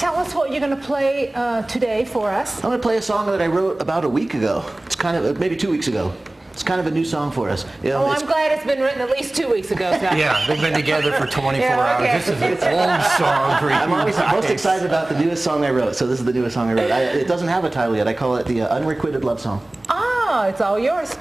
tell us what you're going to play uh, today for us. I'm going to play a song that I wrote about a week ago. It's kind of, maybe two weeks ago. It's kind of a new song for us. You know, Oh, I'm glad it's been written at least two weeks ago, Scott. Yeah, they've been together for 24 Yeah, okay. hours. This is an old song for you. I'm you always most excited about the newest song I wrote. So this is the newest song I wrote. I, it doesn't have a title yet. I call it the uh, Unrequited Love Song. Ah, it's all yours.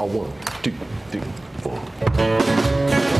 A one, two, three, four.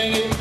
sing.